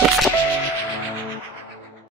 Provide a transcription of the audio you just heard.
Thank you.